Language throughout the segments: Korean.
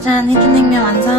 짜잔, 해킹냉면 완성.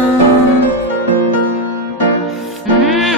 음.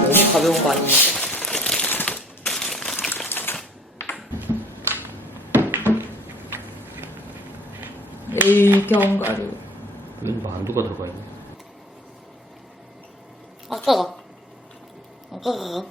너무 가벼운 거 아닙니까? 에이, 견과류. 여기 만두가 들어가 있네. 아, 뜨거. 아, 뜨거.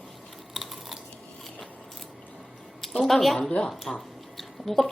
떡이야? 만두야, 다.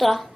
무겁더라.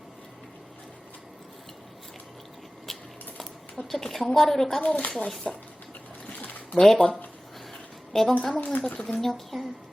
어떻게 견과류를 까먹을 수가 있어? 매번. 매번 까먹는 것도 능력이야.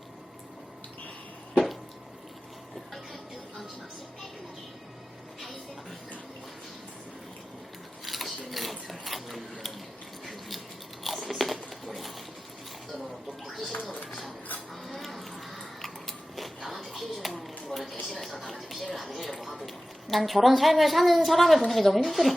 난 저런 삶을 사는 사람을 보는 게 너무 힘들어.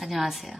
안녕하세요.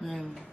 오늘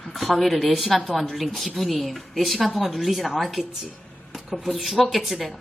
한 가위를 4시간 동안 눌린 기분이에요. 4시간 동안 눌리진 않았겠지. 그럼 벌써 죽었겠지 내가.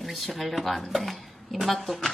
연습실 가려고 하는데 입맛도 없고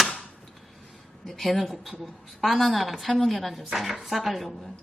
근데 배는 고프고 바나나랑 삶은 계란 좀 싸, 싸가려고요.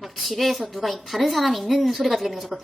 막 집에서 누가 이- 다른 사람이 있는 소리가 들리는 거 자꾸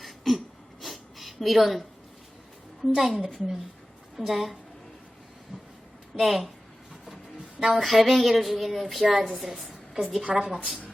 뭐 이런 혼자 있는데 분명히 혼자야? 네. 나 오늘 갈뱅이를 죽이는 비열한 짓을 했어. 그래서 네 발 앞에 맞지.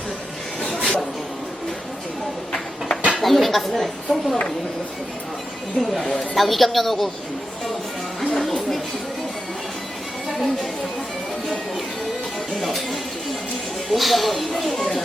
연예인 갔어. 나 위경련 오고.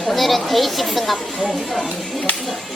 오늘은 데이식스인가 봐.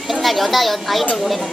맨날 여자 여, 아이돌 노래만.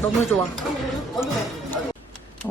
너무 좋아.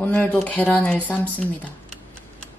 오늘도 계란을 삶습니다.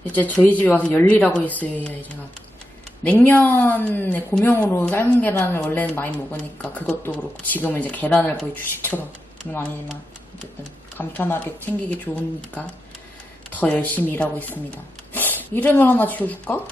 이제 저희 집에 와서 열리라고 했어요, 이 아이가. 냉면에 고명으로 삶은 계란을 원래는 많이 먹으니까 그것도 그렇고 지금은 이제 계란을 거의 주식처럼은 아니지만 어쨌든 간편하게 챙기기 좋으니까 더 열심히 일하고 있습니다. 이름을 하나 지어줄까?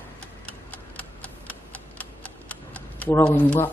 뭐라고 있는 거야?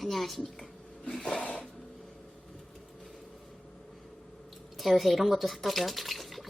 안녕하십니까. 제가 요새 이런 것도 샀다고요?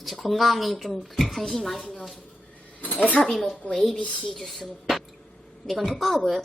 제 건강에 좀 관심이 많이 생겨가지고 에사비 먹고 ABC 주스 먹고 근데 이건 효과가 뭐예요?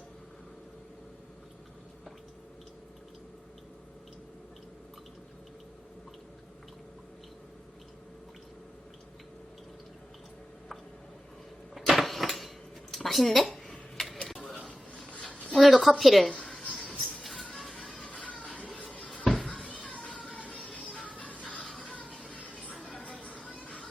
맛있는데? 오늘도 커피를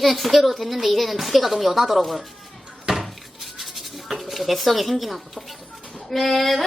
예전에 두 개로 됐는데 이제는 두 개가 너무 연하더라고요. 그렇게 내성이 생기나 봐, 커피도. 레베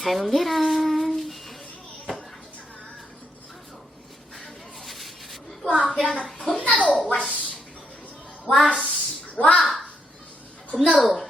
삶은 계란 와 베란다 겁나도. 와씨. 와씨. 와. 겁나도.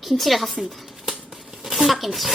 김치를 샀습니다. 삼각김치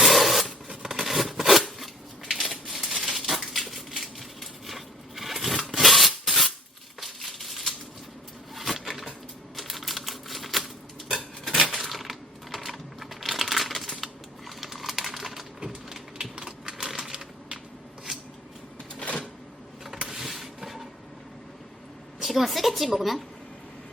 지금은 쓰겠지 먹으면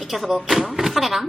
익혀서 먹을게요 카레랑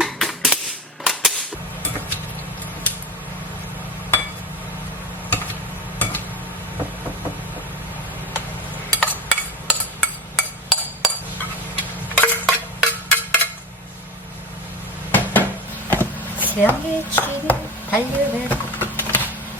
새벽에 집에 달려가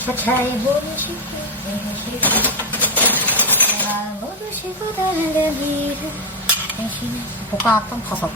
차차에 몸을 싣고 내가 모두 싣고 달려기를 당신 볶아놨던 버섯.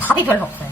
밥이 별로 없어요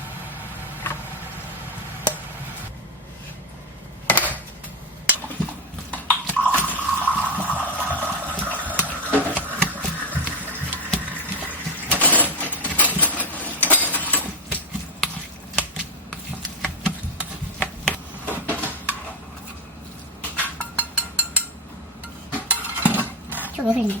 이거 왜 흘리네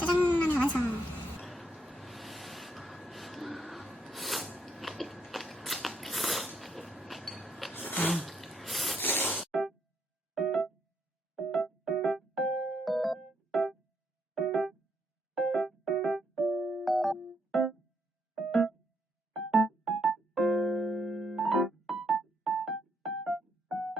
짜장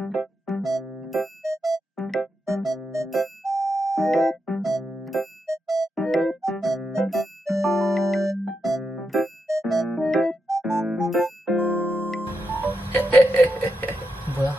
뭐야?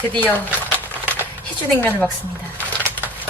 드디어 해주냉면을 먹습니다.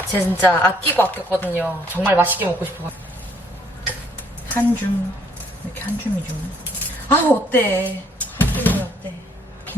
제가 진짜 아끼고 아꼈거든요. 정말 맛있게 먹고 싶어. 한 줌. 이렇게 한 줌이죠. 아우, 어때?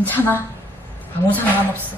괜찮아. 아무 상관없어.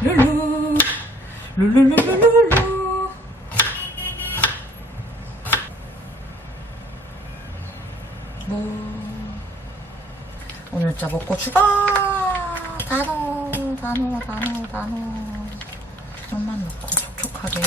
룰루. 룰루루루루루. 뭐. 오늘 진짜 먹고 출발! 단호, 단호, 단호, 단호. 좀만 넣고 촉촉하게.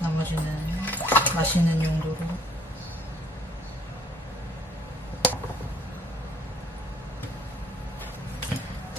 나머지는 맛있는 용도로.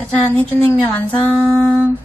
짜잔 해준냉면 완성.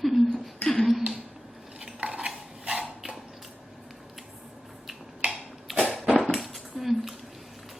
음,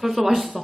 벌써 맛있어.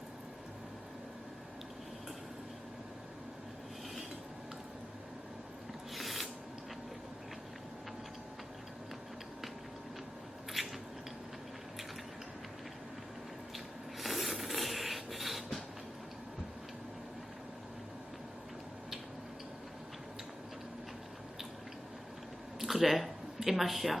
이 맛이야.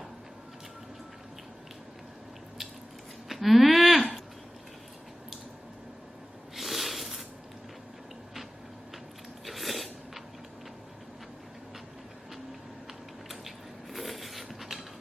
음!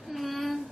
음.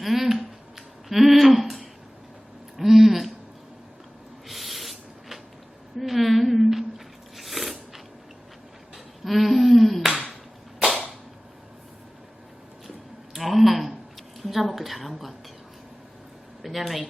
음. 음. 음. 음. 음. 음. 혼자 먹길 잘한 것 같아요.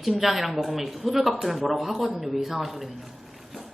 팀장이랑 먹으면 이렇게 호들갑 뜨면 뭐라고 하거든요. 왜 이상한 소리 내냐.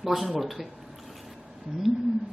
맛있는 걸 어떡해. 음.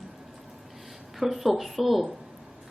별 수 없어.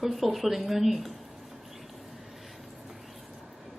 별 수 없어, 냉면이.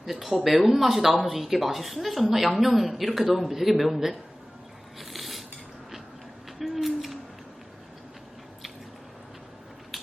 근데 더 매운맛이 나오면서 이게 맛이 순해졌나? 양념 이렇게 넣으면 되게 매운데?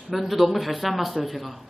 면도 너무 잘 삶았어요, 제가.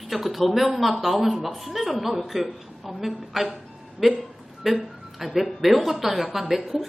진짜 매운맛 나오면서 막 순해졌나? 왜 이렇게 안 매, 아니, 맵, 맵, 아니, 맵, 매운 것도 아니고 약간 매콤?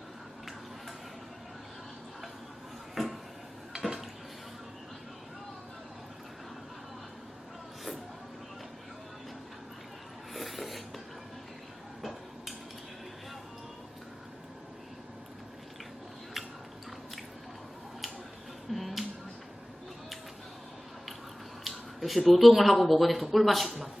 역시 노동을 하고 먹으니 더 꿀맛이구만.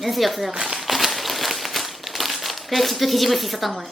연습이 없어요. 그래 집도 뒤집을 수 있었던 거예요.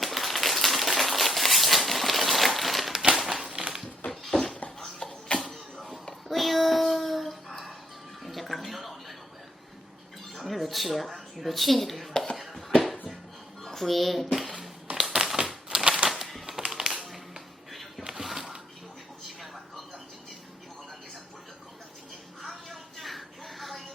우유. 잠깐만. 오늘 며칠이야? 며칠인지도 모르겠어. 9일.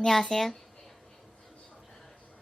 안녕하세요.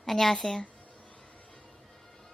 안녕하세요.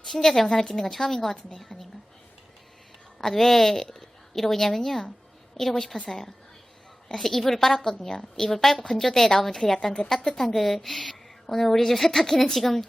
침대에서 영상을 찍는 건 처음인 것 같은데 아닌가? 아 왜 이러고 있냐면요. 이러고 싶어서요. 그래서 이불을 빨았거든요. 이불 빨고 건조대에 나오면 그 약간 그 따뜻한 그 오늘 우리 집 세탁기는 지금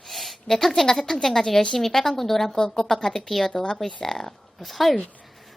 내 탕쟁과 세탁쟁과 지금 열심히 빨간꽃 노란꽃 꽃밭 가득 피어도 하고 있어요. 뭐 살,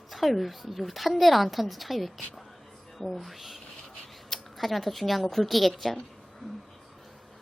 살, 이거 탄 데랑 안 탄 데 차이 왜 이렇게 오, 하지만 더 중요한 건 굵기겠죠.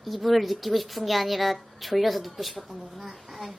이불을 느끼고 싶은 게 아니라 졸려서 눕고 싶었던 거구나. 아유.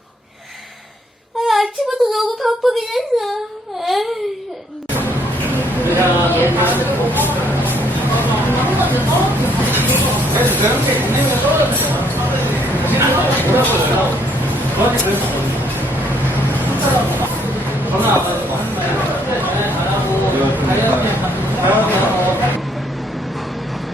아유, 아침부터 너무 바쁘긴 했어.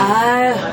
아유. 아.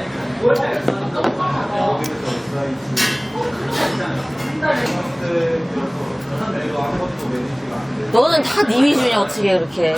너는 다 네 위주냐 어떻게 그렇게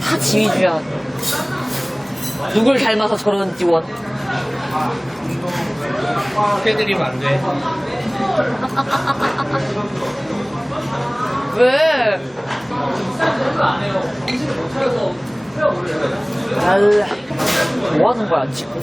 다 지 위주야 누굴 닮아서 저런 지 원 패드리면 안 돼. 왜? 아유, 뭐 하는 거야, 지금?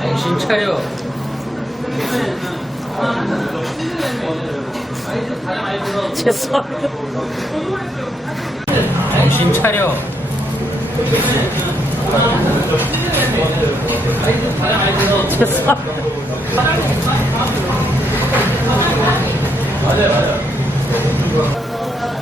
정신 차려. 죄송해요. 정신 차려. 죄송해요.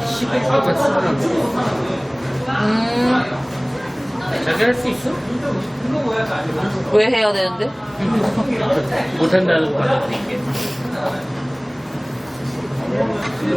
시대 가가 쓰라고. 음, 자기 할 수 있어? 왜 해야 되는데? 못한다는 거 받아들이게.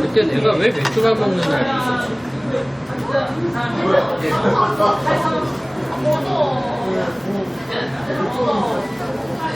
그때 내가 왜 맥주만 먹는 날이 있었지?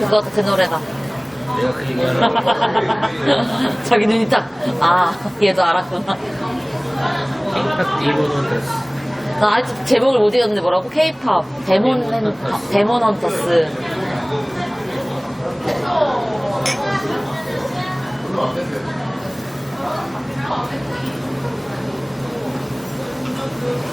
그거 제 노래다. 내가 그 얘기하려고. 자기 눈이 딱, 아, 얘도 알았구나. 힙합 일본은 됐어. 나 아직 제목을 못 읽었는데 뭐라고? K-pop, 데몬, 헌터- 데몬 헌터스.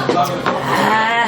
아,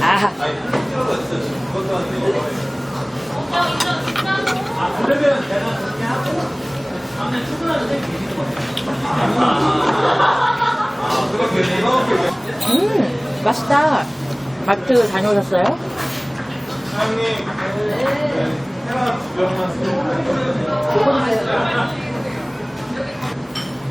아. 음, 맛있다. 마트 다녀오셨어요?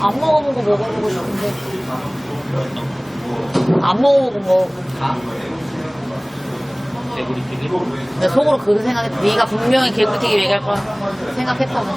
안 먹어본 거 먹어보고 싶은데. 안 먹어보고 뭐. 개구리튀김? 내 속으로 그 생각했 네가 분명히 개구튀김 얘기할 거라 생각했거든.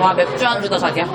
와 맥주 안주다 자기야.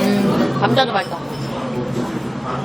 음 감자도 맛있다. 어.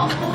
어?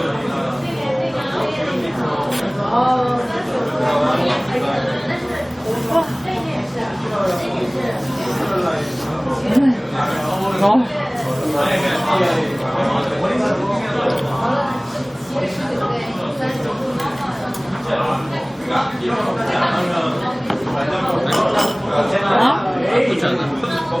나쁘지 않아.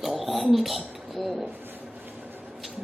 너무 덥고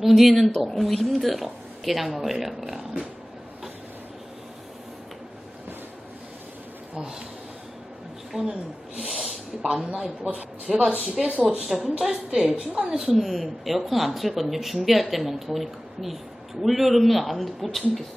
문희는 너무 힘들어 게장 먹으려고요 아, 손은 이게 맞나? 이거 뭐가 저- 제가 집에서 진짜 혼자 있을 때 층간에서는 에어컨 안 틀거든요. 준비할 때만 더우니까. 이 올여름은 안, 못 참겠어.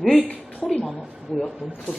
왜 이렇게 털이 많아? 뭐야? 뭔 털이?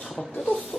잡아 뜯었어.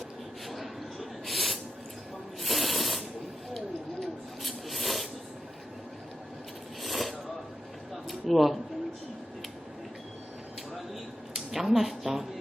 우와. 짱 맛있다.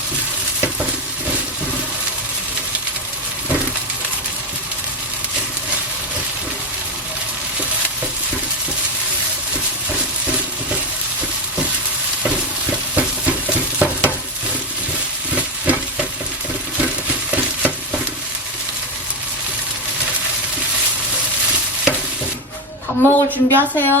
준비하세요.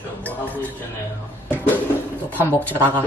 저뭐 하고 있잖아요. 너 밥 먹지 마, 나가.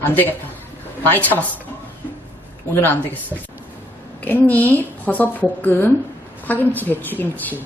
안 되겠다. 많이 참았어. 오늘은 안 되겠어. 깻잎, 버섯 볶음, 파김치, 배추김치.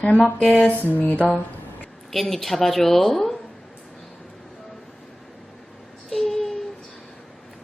잘 먹겠습니다. 깻잎 잡아줘. 띵.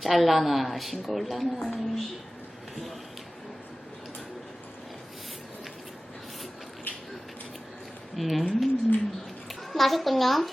잘라나, 싱거울라나. 음. 맛있군요.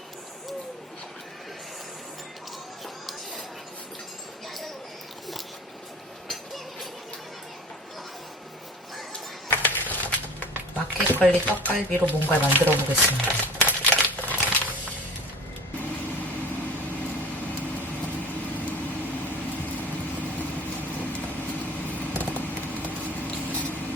마켓컬리 떡갈비로 뭔가를 만들어 보겠습니다.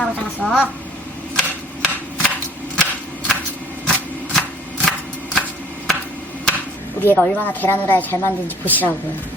짜고 짜놨어. 우리 애가 얼마나 계란 후라이 잘 만드는지 보시라고요.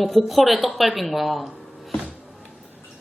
너무 고퀄의 떡갈비인 거야.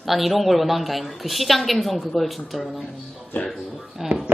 난 이런 걸 원한 게 아닌데 그 시장 감성 그걸 진짜 원한 건데. 얇은 거? 응.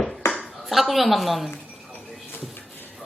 싸구려 맛 나는.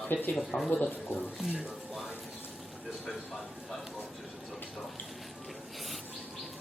패티가 빵보다 두꺼워.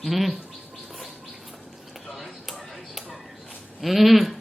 음. 음.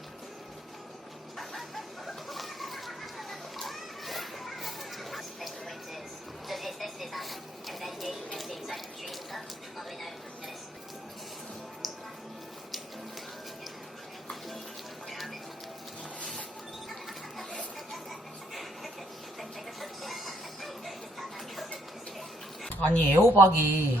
호박이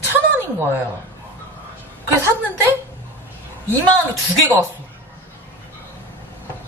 천 원인 거예요. 그래서 샀는데 2만 원에 두 개가 왔어.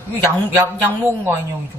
이거 약, 약, 약 먹은 거 아니냐고 이거.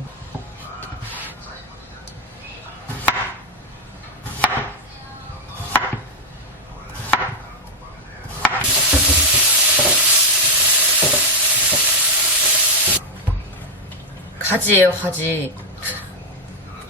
가지예요 가지.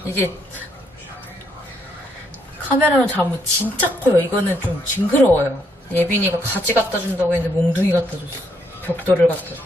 이게 카메라는 잘못 진짜 커요. 이거는 좀 징그러워요. 예빈이가 가지 갖다 준다고 했는데 몽둥이 갖다 줬어. 벽돌을 갖다 줬어.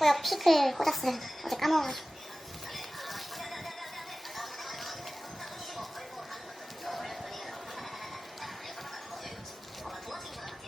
꾸역꾸역 피클 꽂았어요. 어제 까먹어가지고.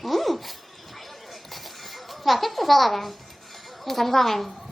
음! 야, 텍스 들어가네. 좀 감사해.